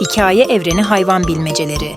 Hikaye evreni hayvan bilmeceleri.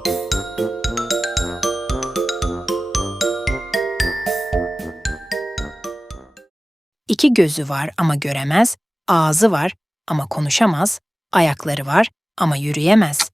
İki gözü var ama göremez, ağzı var ama konuşamaz, ayakları var ama yürüyemez.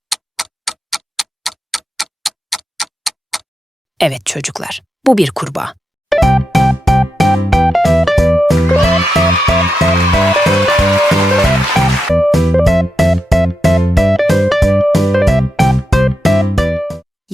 Evet çocuklar, bu bir kurbağa.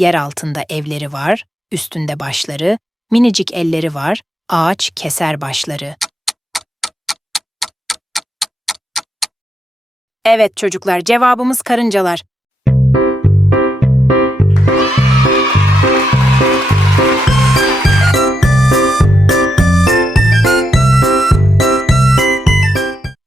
Yer altında evleri var, üstünde başları, minicik elleri var, ağaç keser başları. Evet çocuklar, cevabımız karıncalar.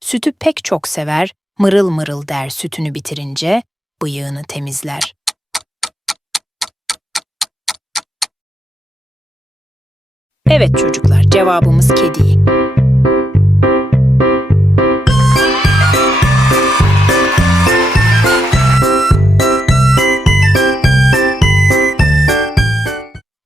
Sütü pek çok sever, mırıl mırıl der sütünü bitirince, bıyığını temizler. Evet çocuklar, cevabımız kedi.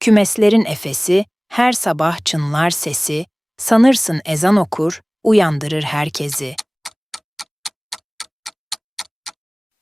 Kümeslerin efesi, her sabah çınlar sesi, sanırsın ezan okur, uyandırır herkesi.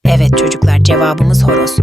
Evet çocuklar, cevabımız horoz.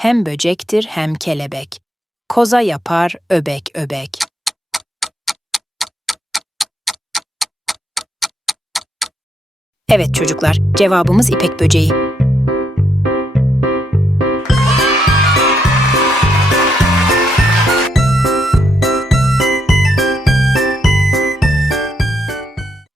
Hem böcektir hem kelebek. Koza yapar öbek öbek. Evet çocuklar, cevabımız ipek böceği.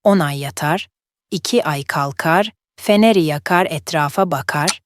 On ay yatar, iki ay kalkar, feneri yakar etrafa bakar.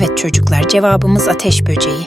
Evet çocuklar, cevabımız ateş böceği.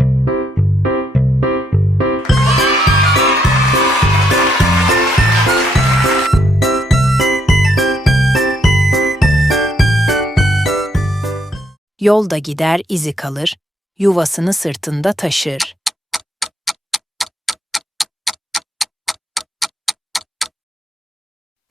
Yolda gider izi kalır, yuvasını sırtında taşır.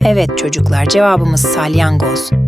Evet çocuklar, cevabımız salyangoz.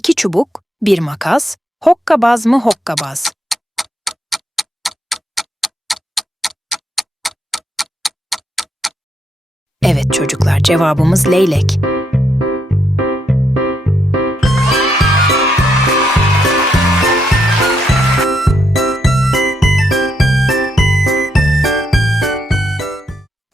İki çubuk, bir makas, hokkabaz mı hokkabaz. Evet çocuklar, cevabımız leylek.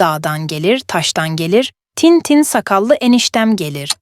Dağdan gelir, taştan gelir, tin tin sakallı eniştem gelir.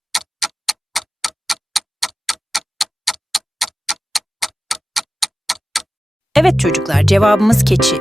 Evet çocuklar, cevabımız keçi.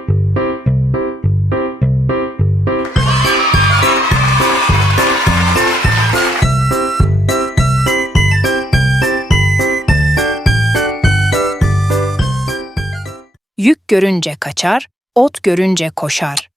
Yük görünce kaçar, ot görünce koşar.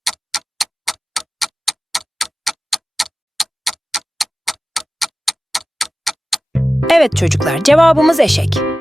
Evet çocuklar, cevabımız eşek.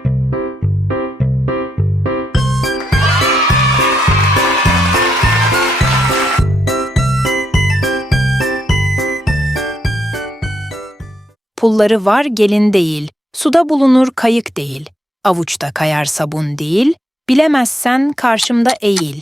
Pulları var gelin değil, suda bulunur kayık değil, avuçta kayar sabun değil, bilemezsen karşımda eğil.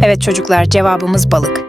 Evet çocuklar, cevabımız balık.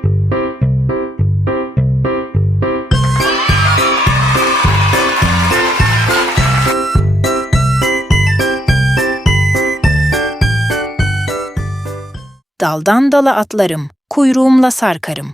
Daldan dala atlarım, kuyruğumla sarkarım.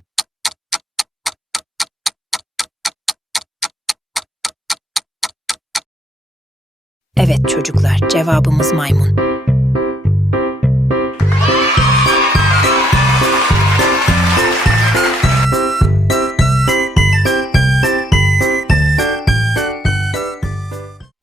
Evet çocuklar, cevabımız maymun.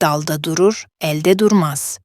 dalda durur, elde durmaz.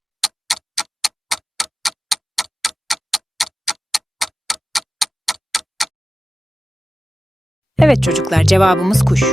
Evet çocuklar, cevabımız kuş.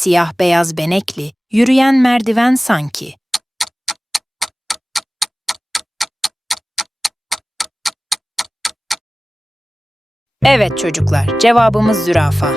Siyah beyaz benekli, yürüyen merdiven sanki. Evet çocuklar, cevabımız zürafa.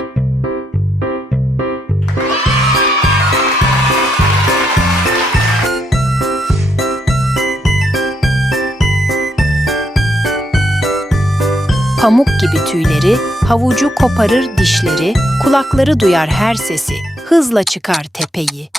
Pamuk gibi tüyleri, havucu koparır dişleri, kulakları duyar her sesi, hızla çıkar tepeyi.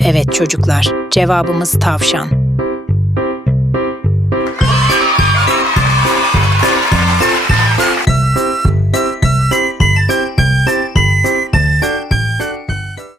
Evet çocuklar, cevabımız tavşan.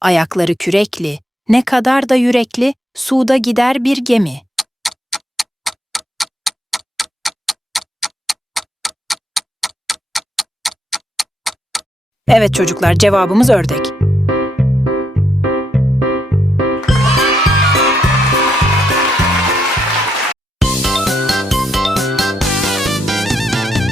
Ayakları kürekli, ne kadar da yürekli, suda gider bir gemi. Evet çocuklar, cevabımız ördek.